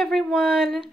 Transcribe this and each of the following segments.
everyone.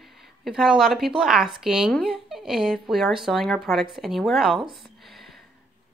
We've had a lot of people asking if we are selling our products anywhere else.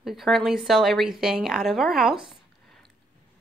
We currently sell everything out of our house.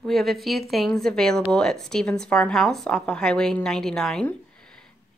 We have a few things available at Stevens Farmhouse off of Highway 99.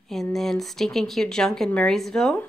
And then Stinking Cute Junk in Marysville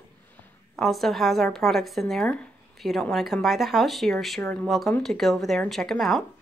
also has our products in there. If you don't want to come by the house, you're sure and welcome to go over there and check them out.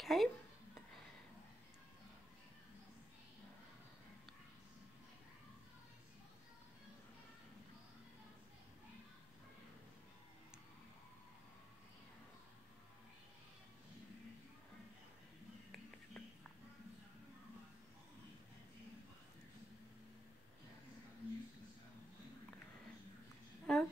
Okay.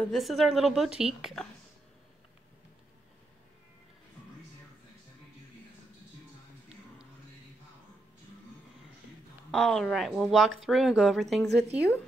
So this is our little boutique. All right, we'll walk through and go over things with you.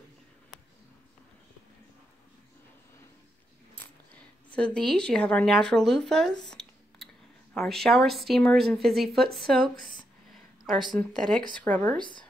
So these, you have our natural loofahs, our shower steamers and fizzy foot soaks, our synthetic scrubbers.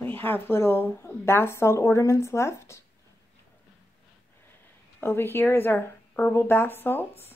We have little bath salt ornaments left. Over here is our herbal bath salts.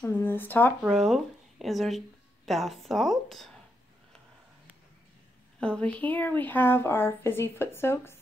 And then this top row is our bath salt. Over here we have our fizzy foot soaks.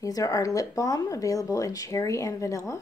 These are our lip balm available in cherry and vanilla.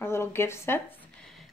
Our little gift sets.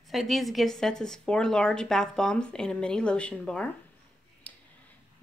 Inside these gift sets is four large bath bombs and a mini lotion bar.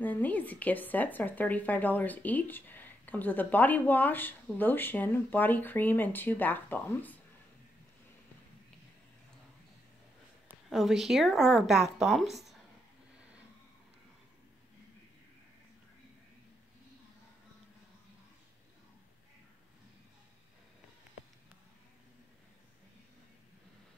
And then these gift sets are $35 each. Comes with a body wash, lotion, body cream, and two bath bombs. Over here are our bath bombs.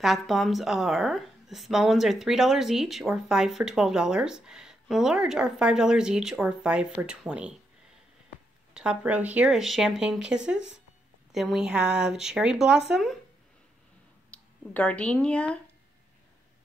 Bath bombs are, the small ones are $3 each or 5 for $12. The large are $5 each or 5 for 20 Top row here is Champagne Kisses. Then we have Cherry Blossom, Gardenia,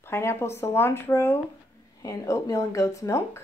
Pineapple Cilantro, and Oatmeal and Goat's Milk.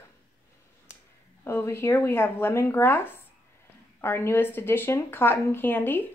Over here we have Lemongrass, our newest addition, Cotton Candy,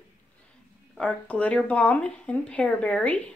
our Glitter Bomb and Pearberry,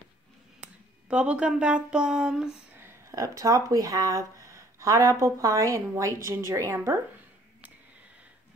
bubblegum bath bombs. Up top we have hot apple pie and white ginger amber.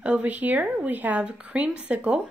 Over here we have creamsicle.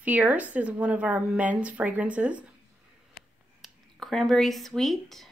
Fierce is one of our men's fragrances. Cranberry sweet.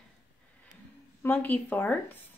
Monkey farts.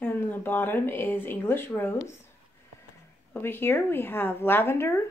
And the bottom is English rose. Over here we have lavender,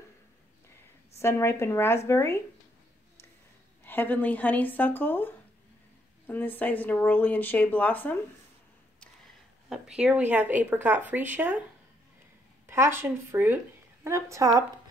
sun ripened raspberry, Heavenly Honeysuckle. On this side is Neroli and Shea Blossom. Up here we have Apricot Freesia, Passion Fruit, and up top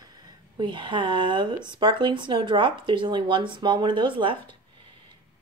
we have Sparkling Snowdrop. There's only one small one of those left.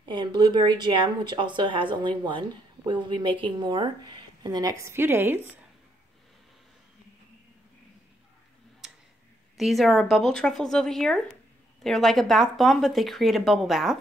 And Blueberry Jam, which also has only one. We will be making more in the next few days. These are our bubble truffles over here. They're like a bath bomb, but they create a bubble bath.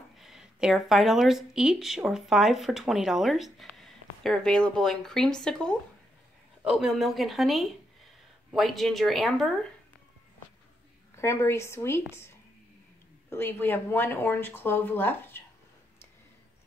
They are $5 each or 5 for $20. They're available in creamsicle, oatmeal milk and honey, white ginger amber, cranberry sweet. I believe we have one orange clove left.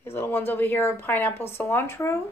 These little ones over here are pineapple cilantro.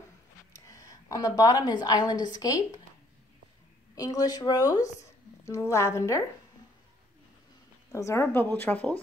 On the bottom is Island Escape, English Rose, and Lavender. Those are our bubble truffles.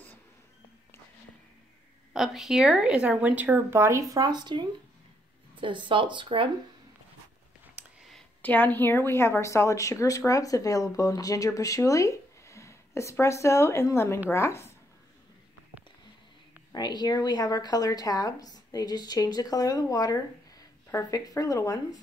Up here is our winter body frosting. It's a salt scrub. Down here we have our solid sugar scrubs available in ginger patchouli, espresso, and lemongrass. Right here we have our color tabs. They just change the color of the water. Perfect for little ones.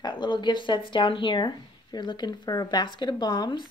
Got little gift sets down here if you're looking for a basket of bombs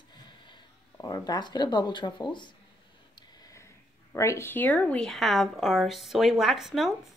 or basket of bubble truffles. Right here we have our soy wax melts.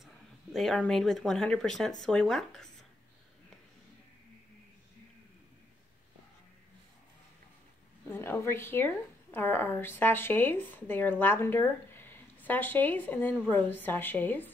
They are made with 100% soy wax. And over here are our sachets. They are lavender sachets and then rose sachets.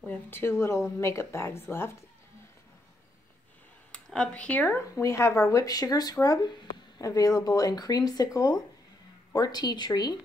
We have two little makeup bags left. Up here we have our whipped sugar scrub available in creamsicle or tea tree.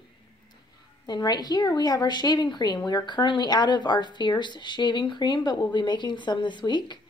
And right here we have our shaving cream. We are currently out of our Fierce shaving cream, but we'll be making some this week.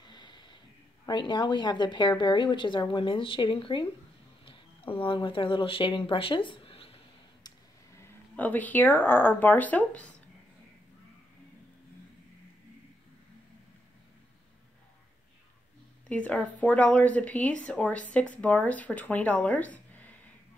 Right now we have the Pearberry, which is our women's shaving cream, along with our little shaving brushes. Over here are our bar soaps. These are $4 a piece or 6 bars for $20.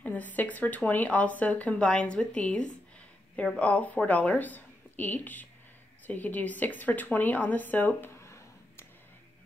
And the 6 for 20 also combines with these. They're all $4 each. So you could do 6 for 20 on the soap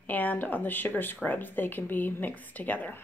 and on the sugar scrubs. They can be mixed together.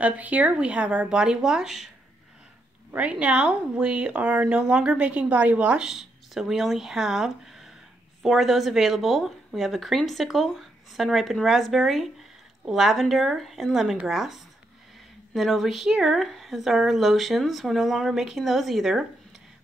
Up here we have our body wash. Right now we are no longer making body wash. So we only have four of those available. We have a creamsicle, sun-ripened raspberry, lavender, and lemongrass. And then over here is our lotions. We're no longer making those either.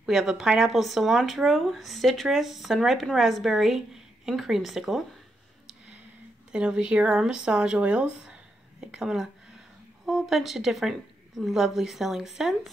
We have a pineapple cilantro, citrus, sun-ripened raspberry, and creamsicle. Then over here are massage oils. They come in a whole bunch of different lovely smelling scents.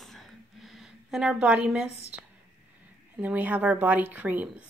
Then our body mist. And then we have our body creams.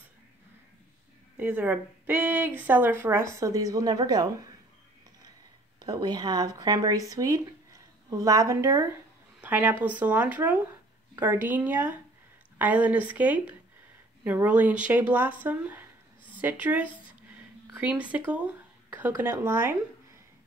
These are a big seller for us, so these will never go. But we have cranberry sweet, lavender, pineapple cilantro, gardenia, Island Escape, Neroli and Shea Blossom, Citrus, Creamsicle, Coconut Lime,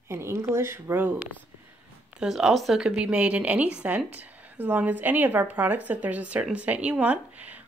and English Rose. Those also could be made in any scent, as long as any of our products, if there's a certain scent you want.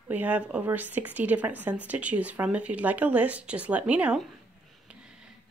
We have over 60 different scents to choose from. If you'd like a list, just let me know.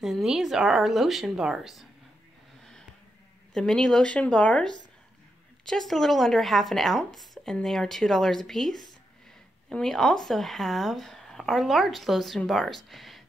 And these are our lotion bars. The mini lotion bars, just a little under half an ounce and they are $2 a piece. And we also have our large lotion bars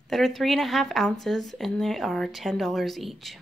that are three and a half ounces and they are $10 each.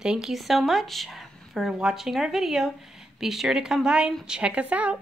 Thank you so much for watching our video. Be sure to come by and check us out.